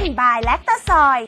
Kitchen by แลคตาซอย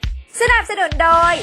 สนับสนุนโดย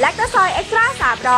แลคตาซอยเอ็กซ์ตร้า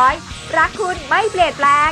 300 รักคุณไม่เปลี่ยนแปลง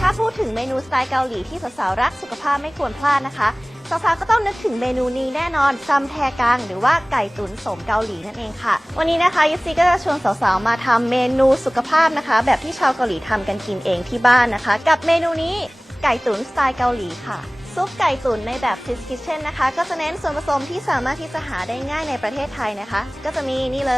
ถ้าพูดถึงเมนูสไตล์เกาหลีที่สาวๆรักสุขภาพไม่ควรพลาดนะคะสาวๆก็ต้องนึกถึงเมนูนี้แน่นอนซัมแทกังหรือว่าไก่ตุ๋นสมเกาหลีนั่นเองค่ะ วันนี้นะคะยิปซีก็จะชวนสาวๆมาทำเมนูสุขภาพนะคะ แบบที่ชาวเกาหลีทำกันกินเองที่บ้านนะคะ กับเมนูนี้ไก่ตุ๋นสไตล์เกาหลีค่ะ ซุปไก่ตุ๋นในแบบ Swiss Kitchen นะคะ ก็จะเน้นส่วนผสมที่สามารถที่จะหาได้ง่ายในประเทศไทยนะคะ ก็จะมีนี่เล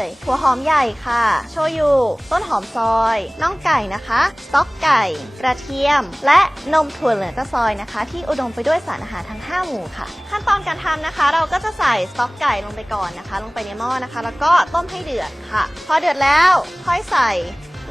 ยหัวหอมใหญ่ค่ะ โชยุต้นหอมซอยน่องไก่นะคะสต๊อกไก่ กระเทียม และนมถั่วเหลืองตะซอยนะคะ ที่อุดมไปด้วยสารอาหารทั้ง 5 หมู่ค่ะ ขั้นตอนการทำนะคะ เราก็จะใส่สต๊อกไก่ลงไปก่อนนะคะ ลงไปในหม้อนะคะ แล้วก็ต้มให้เดือดค่ะ พอเดือดแล้วค่อยใส่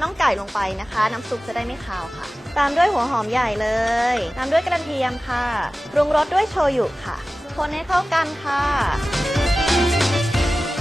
น่องไก่ลงไปนะคะ น้ำซุปจะได้ไม่คาวค่ะ ตามด้วยหัวหอมใหญ่เลย ตามด้วยกระเทียมค่ะปรุงรสด้วยโชยุค่ะ คนให้เข้ากันค่ะ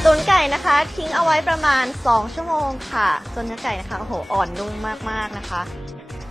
ตุ๋นไก่นะคะ ทิ้งเอาไว้ประมาณ 2 ชั่วโมงค่ะจนเนื้อไก่นะคะโอ้โหอ่อนนุ่มมากๆนะคะ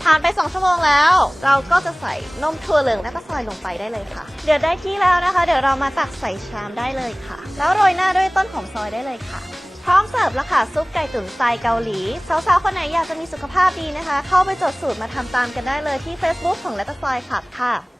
ผ่านไป 2 ชั่วโมงแล้ว เราก็จะใส่นมถั่วเหลืองและก็ซอยลงไปได้เลยค่ะ เดือดได้ที่แล้วนะคะ เดี๋ยวเรามาตักใส่ชามได้เลยค่ะ แล้วโรยหน้าด้วยต้นหอมซอยได้เลยค่ะพร้อมเสิร์ฟแล้วค่ะซุปไก่ตุ๋นสไตล์เกาหลี สาวๆ คนไหนอยากจะมีสุขภาพดีนะคะ เข้าไปจดสูตรมาทำตามกันได้เลยที่ Facebook ของเลตซอยคลับค่ะ